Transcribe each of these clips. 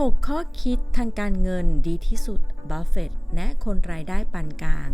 6 ข้อคิดทางการเงินดีที่สุดบัฟเฟตแนะคนรายได้ปานกลาง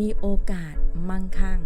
มีโอกาสมั่งคั่ง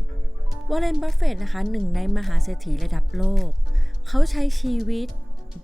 วอร์เรนบัฟเฟตนะคะหนึ่งในมหาเศรษฐีระดับโลก เขาใช้ชีวิต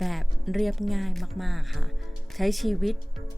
แบบเรียบง่ายมากๆค่ะ ใช้ชีวิต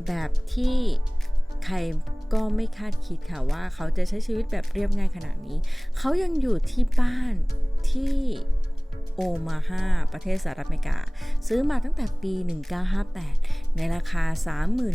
แบบที่ใครก็ไม่คาดคิดค่ะว่าเขาจะใช้ชีวิตแบบเรียบง่ายขนาดนี้ เขายังอยู่ที่บ้านที่ โอมาฮาประเทศสหรัฐอเมริกา ซื้อมาตั้งแต่ปี 1958 ในราคา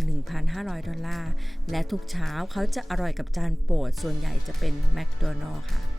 31,500 ดอลลาร์ และทุกเช้าเขาจะอร่อยกับจานโปรดส่วนใหญ่จะเป็นแมคโดนัลล์ค่ะ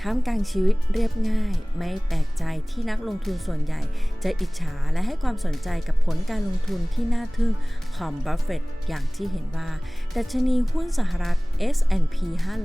ท่ามกลางชีวิตเรียบง่าย ไม่แปลกใจที่นักลงทุนส่วนใหญ่ จะอิจฉาและให้ความสนใจกับผลการลงทุนที่น่าทึ่งของบัฟเฟตอย่างที่เห็นว่า ดัชนีหุ้นสหรัฐ S&P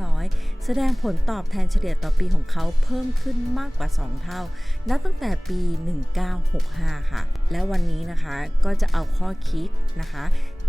500 แสดงผลตอบแทนเฉลี่ยต่อปีของเขาเพิ่มขึ้นมากกว่า 2 เท่า นับตั้งแต่ปี 1965 ค่ะ และวันนี้นะคะก็จะเอาข้อคิดนะคะ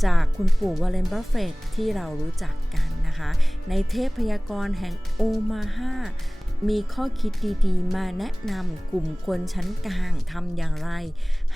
จากคุณปู่วอร์เรนบัฟเฟตที่เรารู้จักกันนะคะ ในเทพพยากรณ์แห่งโอมาฮา มีข้อคิดดีๆ มาแนะนำกลุ่มคนชั้นกลางทำอย่างไร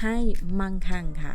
ให้มั่งคั่งค่ะ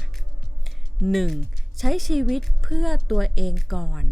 1. ใช้ชีวิตเพื่อตัวเองก่อน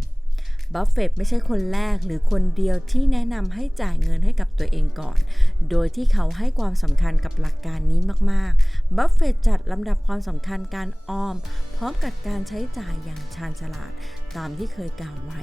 บัฟเฟตไม่ใช่คนแรกหรือคนเดียวที่แนะนำให้จ่ายเงินให้กับตัวเองก่อน โดยที่เขาให้ความสำคัญกับหลักการนี้มากๆ บัฟเฟตจัดลำดับความสำคัญการออม พร้อมกับการใช้จ่ายอย่างชาญฉลาด ตามที่เคยกล่าวไว้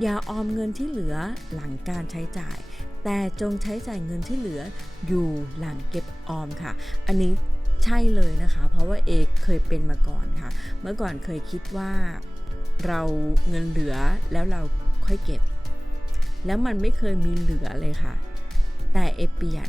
อย่าออมเงินที่เหลือหลังการใช้จ่าย แต่จงใช้จ่ายเงินที่เหลืออยู่หลังเก็บออมค่ะ อันนี้ใช่เลยนะคะ เพราะว่าเอกเคยเป็นมาก่อนค่ะ เมื่อก่อนเคยคิดว่าเราเงินเหลือแล้วเราค่อยเก็บ แล้วมันไม่เคยมีเหลือเลยค่ะ แต่เอเปลี่ยน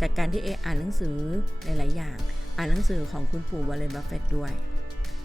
จากการที่เออ่านหนังสือหลายๆอย่าง อ่านหนังสือของคุณปู่วอลเลนบัฟเฟตด้วย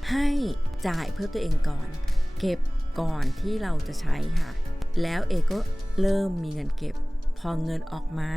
ให้จ่ายเพื่อตัวเองก่อน เก็บ ก่อนที่เราจะใช้ค่ะ แล้วเอก็เริ่มมีเงินเก็บ พอเงินออกมา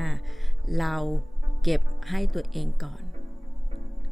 เราเก็บให้ตัวเองก่อน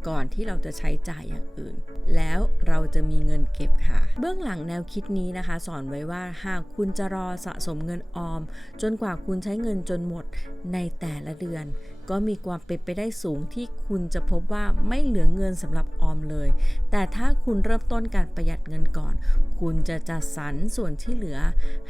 ก่อนที่เราจะใช้จ่ายอย่างอื่น แล้วเราจะมีเงินเก็บค่ะ เบื้องหลังแนวคิดนี้นะคะ สอนไว้ว่าหากคุณจะรอสะสมเงินออม จนกว่าคุณใช้เงินจนหมดในแต่ละเดือน ก็มีความเป็นไปได้สูงที่คุณจะพบว่าไม่เหลือเงินสำหรับออมเลย แต่ถ้าคุณเริ่มต้นการประหยัดเงินก่อน คุณจะจัดสรรส่วนที่เหลือ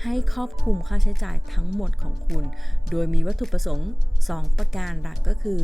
ให้ครอบคลุมค่าใช้จ่ายทั้งหมดของคุณ โดยมีวัตถุประสงค์ 2 ประการหลักก็คือ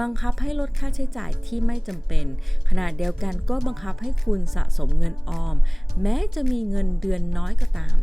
บังคับให้ลดค่าใช้จ่ายที่ไม่จำเป็น ขณะเดียวกันก็บังคับให้คุณสะสมเงินออม แม้จะมีเงินเดือนน้อยก็ตาม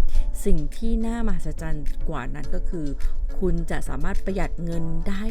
สิ่งที่น่ามหัศจรรย์กว่านั้นก็คือ คุณจะสามารถประหยัดเงินได้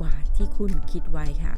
กว่าที่คุณคิดไว้ค่ะ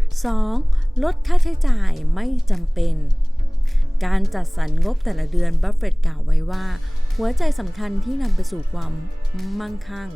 2. ลดค่าใช้จ่ายไม่จำเป็น การจัดสรรงบแต่ละเดือนบัฟเฟตกล่าวไว้ว่า หัวใจสำคัญที่นำไปสู่ความมั่งคั่ง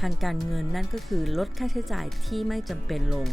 ทางการเงินนั่นก็คือลดค่าใช้จ่ายที่ไม่จำเป็นลง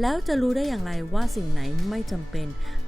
แล้วจะรู้ได้อย่างไรว่าสิ่งไหนไม่จำเป็น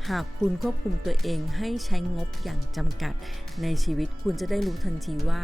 หากคุณควบคุมตัวเองให้ใช้งบอย่างจำกัด ในชีวิตคุณจะได้รู้ทันทีว่า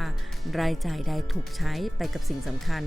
รายจ่ายใดถูกใช้ไปกับสิ่งสำคัญ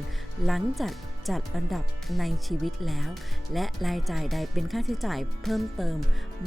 หลังจากจัดอันดับในชีวิตแล้ว และรายจ่ายใดเป็นค่าใช้จ่ายเพิ่มเติม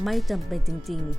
ไม่จำเป็นจริง ๆ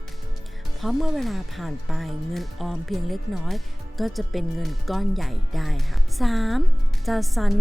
เพราะเมื่อเวลาผ่านไปเงินออมเพียงเล็กน้อย ก็จะเป็นเงินก้อนใหญ่ได้ค่ะ 3. จะสรร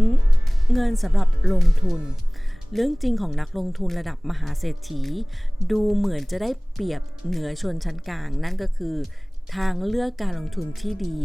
เงินสำหรับลงทุน เรื่องจริงของนักลงทุนระดับมหาเศรษฐี ดูเหมือนจะได้เปรียบเหนือชนชั้นกลาง นั่นก็คือ ทางเลือกการลงทุนที่ดี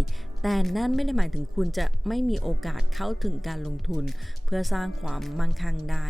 แต่นั่นไม่ได้หมายถึงคุณจะไม่มีโอกาสเข้าถึงการลงทุน เพื่อสร้างความมั่งคั่งได้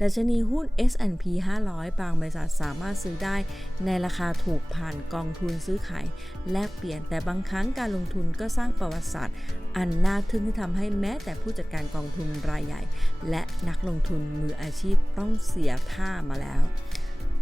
ดัชนีหุ้น S&P 500 บางบริษัทสามารถซื้อได้ในราคาถูกผ่านกองทุนซื้อขายแลกเปลี่ยน แต่บางครั้งการลงทุนก็สร้างประวัติศาสตร์ อันน่าทึ่งที่ทำให้แม้แต่ผู้จัดการกองทุนรายใหญ่ และนักลงทุนมืออาชีพต้องเสียท่ามาแล้ว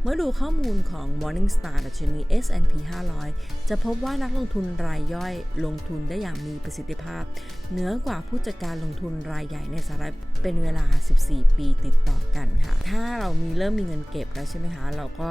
เมื่อดูข้อมูลของ Morningstar ดัชนี S&P 500 จะพบว่านักลงทุนรายย่อยลงทุนได้อย่างมีประสิทธิภาพ เหนือกว่าผู้จัดการลงทุนรายใหญ่ในสหรัฐเป็นเวลา 14 ปีติดต่อกันค่ะ ถ้าเรามีเริ่มมีเงินเก็บแล้วใช่ไหมคะ เราก็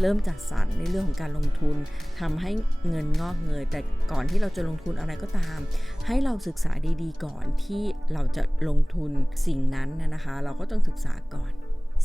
เริ่มจัดสรรในเรื่องของการลงทุนทำให้เงินงอกเงย แต่ก่อนที่เราจะลงทุนอะไรก็ตาม ให้เราศึกษาดีๆ ก่อนที่เราจะลงทุนสิ่งนั้นนะคะ เราก็ต้องศึกษาก่อน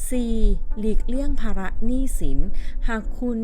4. หลีกเลี่ยงภาระหนี้สิน หากคุณ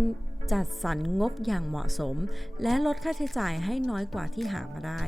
จัดสรรงบอย่างเหมาะสม และลดค่าใช้จ่ายให้น้อยกว่าที่หามาได้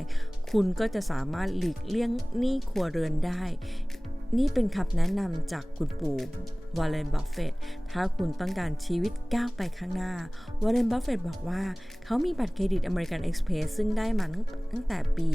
คุณก็จะสามารถหลีกเลี่ยงหนี้ครัวเรือนได้ นี่เป็นคำแนะนำจากคุณปู่วอลเลนบัฟเฟตถ้าคุณต้องการชีวิตก้าวไปข้างหน้าวอลเลนบัฟเฟตบอกว่า เขามีบัตรเครดิตอเมริกันเอ็กซ์เพรสซึ่งได้มาตั้งแต่ปี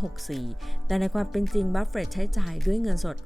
1964 แต่ในความเป็นจริงบัฟเฟตใช้จ่ายด้วยเงินสด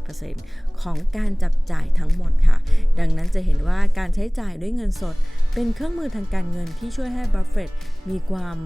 98%ของการจับจ่ายทั้งหมดค่ะ ดังนั้นจะเห็นว่าการใช้จ่ายด้วยเงินสด เป็นเครื่องมือทางการเงินที่ช่วยให้บัฟเฟตมีความ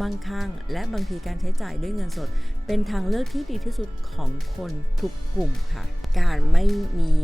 มั่งคั่ง และบางทีการใช้จ่ายด้วยเงินสด เป็นทางเลือกที่ดีที่สุดของคนทุกกลุ่มค่ะ การไม่มี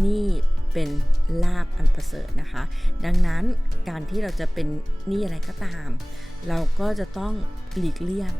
หนี้เป็นลาบอันประเสริฐนะคะ ดังนั้นการที่เราจะเป็นหนี้อะไรก็ตาม เราก็จะต้องหลีกเลี่ยง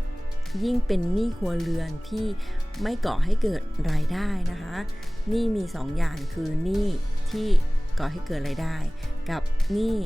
ยิ่งเป็นหนี้ครัวเรือนที่ไม่ก่อให้เกิดรายได้นะคะหนี้มี2ออย่างคือหนี้ที่ ก่อให้เกิดรายได้ กับหนี้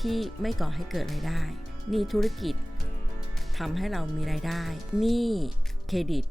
ที่ไม่ก่อให้เกิดรายได้หนี้ธุรกิจทำให้เรามีรายได้หนี้เครดิต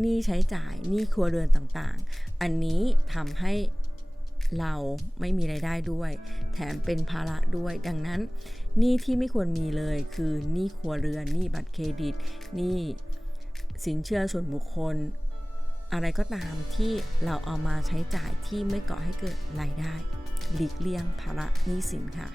หนี้ใช้จ่ายหนี้ครัวเรือนต่างๆ อันนี้ทำให้เราไม่มีรายได้ด้วย แถมเป็นภาระด้วย ดังนั้นหนี้ที่ไม่ควรมีเลยคือหนี้ครัวเรือนหนี้บัตรเครดิตหนี้สินเชื่อส่วนบุคคล อะไรก็ตามที่เราเอามาใช้จ่ายที่ไม่ก่อให้เกิดรายได้ หลีกเลี่ยงภาระหนี้สินค่ะ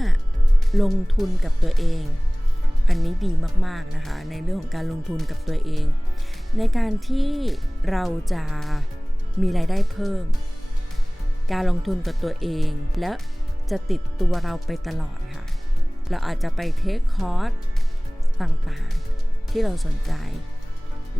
5. ลงทุนกับตัวเอง อันนี้ดีมากๆนะคะ ในเรื่องของการลงทุนกับตัวเอง ในการที่เราจะมีรายได้เพิ่ม การลงทุนกับตัวเอง แล้วจะติดตัวเราไปตลอดค่ะ เราอาจจะไปเทคคอร์สต่างๆ ที่เราสนใจ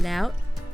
แล้ว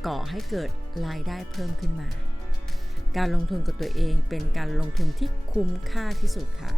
ก่อให้เกิดรายได้เพิ่มขึ้นมา การลงทุนกับตัวเองเป็นการลงทุนที่คุ้มค่าที่สุดค่ะ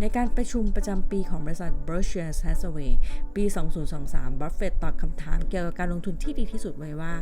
ในการประชุมประจำปีของบริษัท Berkshire Hathaway ปี 2023 บัฟเฟตตอบคำถามเกี่ยวกับการลงทุนที่ดีที่สุดไว้ว่า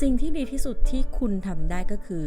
สิ่งที่ดีที่สุดที่คุณทำได้ก็คือ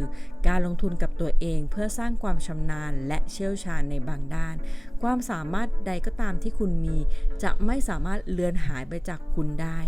การลงทุนกับตัวเองเพื่อสร้างความชำนาญและเชี่ยวชาญในบางด้าน ความสามารถใดก็ตามที่คุณมี จะไม่สามารถเลือนหายไปจากคุณได้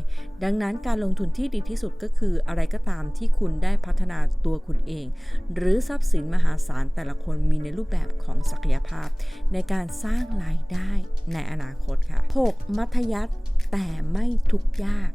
ดังนั้นการลงทุนที่ดีที่สุดก็คืออะไรก็ตามที่คุณได้พัฒนาตัวคุณเอง หรือทรัพย์สินมหาศาลแต่ละคนมีในรูปแบบของศักยภาพ ในการการสร้างรายได้ในอนาคตค่ะ 6. มัธยัติแต่ไม่ทุกยาก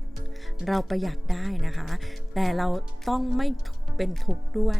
เราประหยัดได้นะคะ แต่เราต้องไม่เป็นทุกข์ด้วย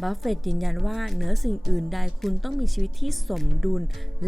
บัฟเฟตยืนยันว่าเหนือสิ่งอื่นใดคุณต้องมีชีวิตที่สมดุล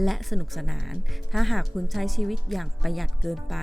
และสนุกสนาน ถ้าหากคุณใช้ชีวิตอย่างประหยัดเกินไป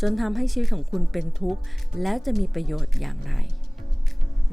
จนทำให้ชีวิตของคุณเป็นทุกข์แล้วจะมีประโยชน์อย่างไร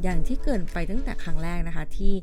อย่างที่เกินไปตั้งแต่ครั้งแรกนะคะที่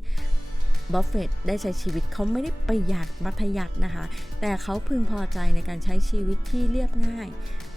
บัฟเฟตได้ใช้ชีวิตเขาไม่ได้ประหยัดมัธยัตินะคะ แต่เขาพึงพอใจในการใช้ชีวิตที่เรียบง่าย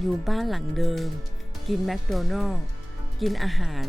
อยู่บ้านหลังเดิม กินแมคโดนัลล์กินอาหาร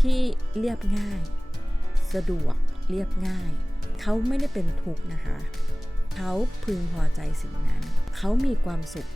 ที่เรียบง่าย สะดวกเรียบง่าย เขาไม่ได้เป็นทุกข์นะคะ เขาพึงพอใจสิ่งนั้น เขามีความสุข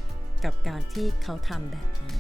กับการที่เขาทำแบบนี้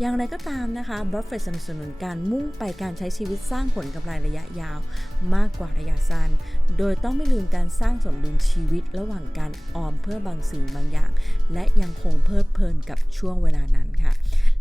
อย่างไรก็ตามนะคะบัฟเฟตสนับสนุนการมุ่งไปการใช้ชีวิตสร้างผลกำไรระยะยาวมากกว่าระยะสั้น โดยต้องไม่ลืมการสร้างสมดุลชีวิตระหว่างการออมเพื่อบางสิ่งบางอย่าง และยังคงเพลิดเพลินกับช่วงเวลานั้นค่ะ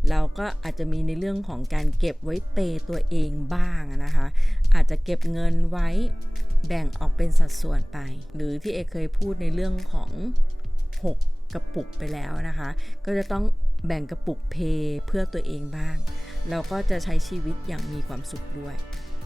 เราก็อาจจะมีในเรื่องของการเก็บไว้เปตัวเองบ้างนะคะ อาจจะเก็บเงินไว้แบ่งออกเป็นสัดส่วนไป หรือที่เอเคยพูดในเรื่องของ 6 กระปุกไปแล้วนะคะ ก็จะต้อง แบ่งกระปุกเพย์เพื่อตัวเองบ้าง เราก็จะใช้ชีวิตอย่างมีความสุขด้วย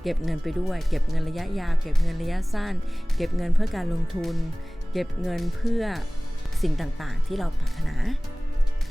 เก็บเงินไปด้วย เก็บเงินระยะยาว เก็บเงินระยะสั้น เก็บเงินเพื่อการลงทุน เก็บเงินเพื่อสิ่งต่างๆ ที่เราปรารถนา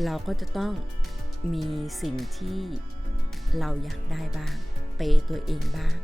เราก็จะต้องมีสิ่งที่เราอยากได้บ้าง เปย์ตัวเองบ้าง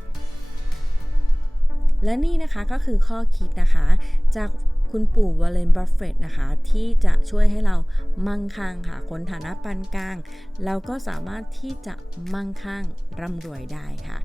และนี่นะคะก็คือข้อคิดนะคะจาก คุณปู่วอลเลนบัฟเฟตนะคะที่จะช่วยให้เรามั่งคั่งค่ะคนฐานะปานกลาง เราก็สามารถที่จะมั่งคั่งร่ำรวยได้ค่ะ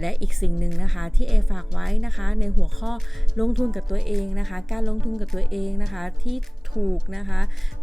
และอีกสิ่งหนึ่งนะคะที่เอฝากไว้นะคะ ในหัวข้อลงทุนกับตัวเองนะคะ การลงทุนกับตัวเองนะคะที่ถูกนะคะ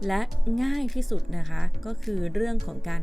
และง่ายที่สุดนะคะ ก็คือเรื่องของการ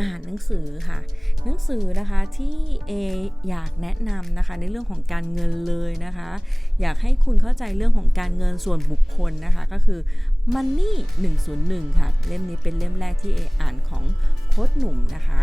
อ่านหนังสือค่ะ หนังสือนะคะที่เออยากแนะนำนะคะในเรื่องของการเงินเลยนะคะ อยากให้คุณเข้าใจเรื่องของการเงินส่วนบุคคลนะคะ ก็คือ Money 101 ค่ะ เล่มนี้เป็นเล่มแรกที่เออ่านของโค้ดหนุ่มนะคะ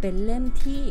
เป็นเล่มที่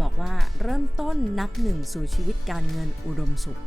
บอกว่าเริ่มต้นนับหนึ่งสู่ชีวิตการเงินอุดมสุข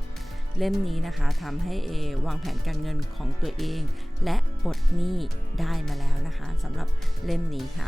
เล่มนี้นะคะทำให้เอวางแผนการเงินของตัวเอง และปลดหนี้ได้มาแล้วนะคะสำหรับเล่มนี้ค่ะ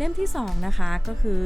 เล่มที่ 2 นะคะก็คือ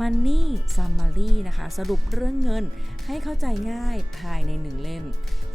Money Summary นะคะ สรุปเรื่องเงินให้เข้าใจง่ายภายใน 1 เล่ม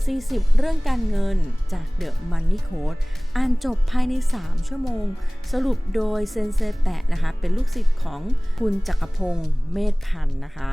40 เรื่องการเงินจาก The Money Code อ่านจบภายใน 3 ชั่วโมง สรุปโดยเซนเซแปะนะคะ เป็นลูกศิษย์ของคุณจักรพงศ์เมธพันธ์นะคะ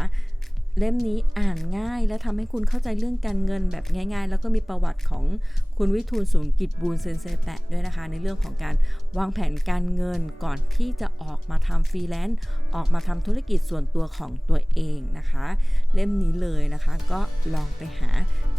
เล่มนี้อ่านง่าย และทำให้คุณเข้าใจเรื่องการเงินแบบง่าย ๆ แล้วก็มีประวัติของคุณวิทูลสูงกิจบูลเซนเซแปะด้วยนะคะ ในเรื่องของการวางแผนการเงินก่อนที่จะออกมาทำฟรีแลนซ์ออกมาทำธุรกิจส่วนตัวของตัวเองนะคะ เล่มนี้เลยนะคะ ก็ลองไปหา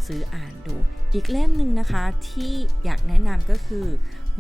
ซื้ออ่านดู อีกเล่มหนึ่งนะคะที่อยากแนะนำก็คือ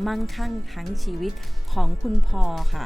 มั่งคั่งทั้งชีวิตของคุณพอค่ะ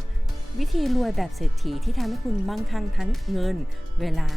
วิธีรวยแบบเศรษฐีที่ทำให้คุณมั่งคั่งทั้งเงิน เวลา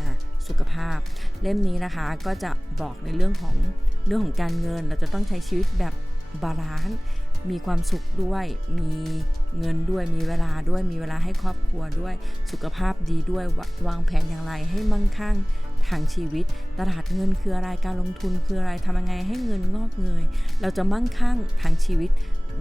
สุขภาพ เล่มนี้นะคะก็จะบอกในเรื่องของเรื่องของการเงิน เราจะต้องใช้ชีวิตแบบบาลานซ์มีความสุขด้วย มีเงินด้วย มีเวลาด้วย มีเวลาให้ครอบครัวด้วย สุขภาพดีด้วยววางแผนอย่างไรให้มั่งคั่งทางชีวิต ตลาดเงินคืออะไร การลงทุนคืออะไรทำยังไงให้เงินงอกเงย เราจะมั่งคั่งทางชีวิต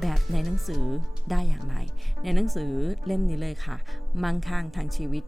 แบบในหนังสือได้อย่างไร ในหนังสือเล่มนี้เลยค่ะ มั่งคั่งทางชีวิต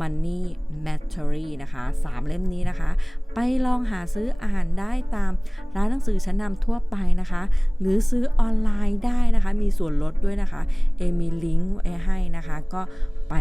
Money Mastery นะคะ3เล่มนี้นะคะ ไปลองหาซื้ออ่านได้ตามร้านหนังสือชั้นนำทั่วไปนะคะ หรือซื้อออนไลน์ได้นะคะ มีส่วนลดด้วยนะคะ เอมีลิงก์ไว้ให้นะคะ ก็ไป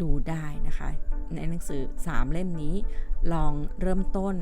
ดูได้นะคะ ในหนังสือ 3 เล่มนี้ลองเริ่มต้น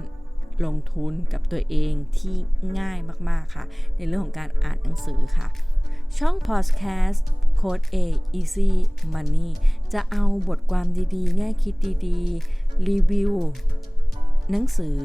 ลงทุนกับตัวเองที่ง่ายมาก ๆ ค่ะ ในเรื่องของการอ่านหนังสือค่ะ ช่อง podcast Code A Easy Money จะเอาบทความดีๆ แง่คิดดีๆ รีวิว หนังสือ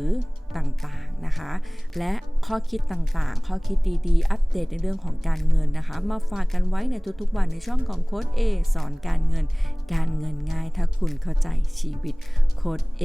ต่างๆนะคะ และข้อคิดต่างๆ ข้อคิดดีๆ อัปเดตในเรื่องของการเงินนะคะ มาฝากกันไว้ในทุกๆวันในช่องของโค้ด A สอนการเงิน การเงินง่ายถ้าคุณเข้าใจชีวิตโค้ด A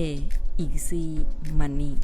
Easy Money